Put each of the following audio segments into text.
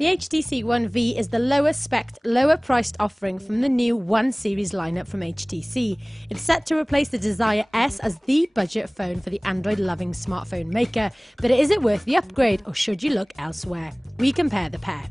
The HTC One V is the lower spec, lower priced offering from the new One series lineup from HTC. It's set to replace the Desire S as the budget phone for the Android loving smartphone maker. But is it worth the upgrade or should you look elsewhere? We compare the pair.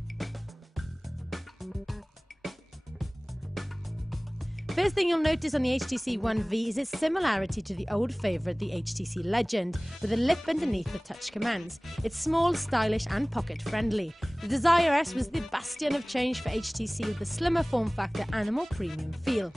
First thing you'll notice on the HTC One V is its similarity to the old favourite, the HTC Legend, with a lip underneath the touch commands. It's small, stylish, and pocket friendly. The Desire S was the bastion of change for HTC with the slimmer form factor and a more premium feel.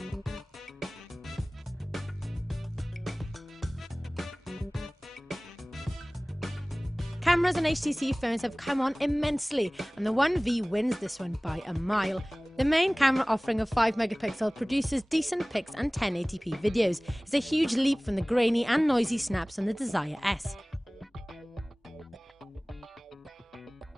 Cameras on HTC phones have come on immensely, and the One V wins this one by a mile. The main camera offering of 5 megapixel produces decent pics and 1080p videos. It's a huge leap from the grainy and noisy snaps on the Desire S.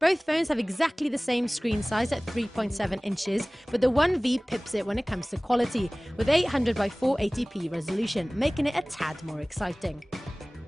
Both phones have exactly the same screen size at 3.7 inches, but the One V pips it when it comes to quality, with 800 by 480p resolution, making it a tad more exciting.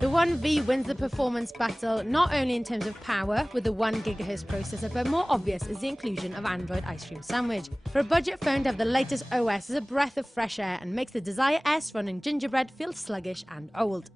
The One V wins the performance battle not only in terms of power with the 1 GHz processor, but more obvious is the inclusion of Android Ice Cream Sandwich. For a budget phone to have the latest OS is a breath of fresh air and makes the Desire S running gingerbread feel sluggish and old.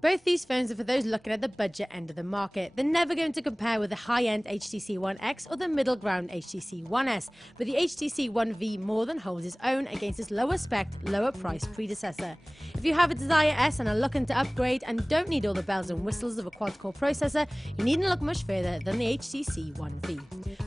Both these phones are for those looking at the budget end of the market. They're never going to compare with the high-end HTC One X or the middle ground HTC One S, but the HTC One V more than holds its own against its lower spec, lower priced predecessor. If you have a Desire S and are looking to upgrade and don't need all the bells and whistles of a quad-core processor, you needn't look much further than the HTC One V.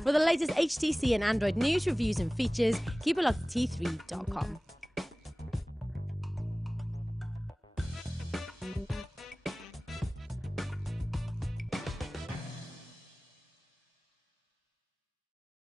For the latest HTC and Android news, reviews and features, keep a look at t3.com.